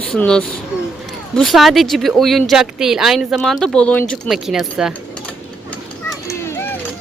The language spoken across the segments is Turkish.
musunuz? Bu sadece bir oyuncak değil. Aynı zamanda baloncuk makinesi.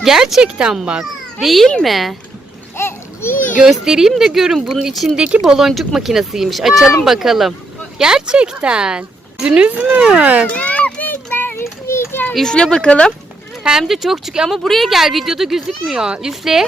Gerçekten bak. Değil mi? Göstereyim de görün. Bunun içindeki baloncuk makinesiymiş. Açalım bakalım. Gerçekten. Gördünüz mü? Üfle bakalım. Hem de çok çıkıyor ama buraya gel videoda gözükmüyor. Üfle.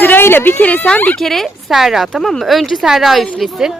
Sırayla bir kere sen bir kere Serra tamam mı? Önce Serra üflesin.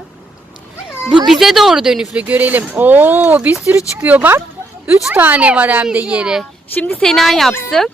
Bu bize doğru dön üfle görelim. Oo bir sürü çıkıyor bak. Üç tane var hem de yeri. Şimdi Sena yapsın.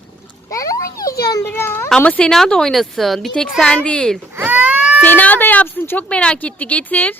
Ben oynayacağım biraz. Ama Sena da oynasın. Bir tek sen değil. Sena da yapsın. Çok merak etti. Getir.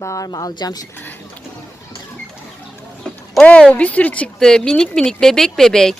Bağırma alacağım şimdi. Oo bir sürü çıktı. Minik minik bebek bebek.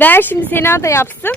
Ver şimdi Sena da yapsın.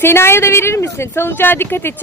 Sena'ya da verir misin? Salıncağa dikkat et.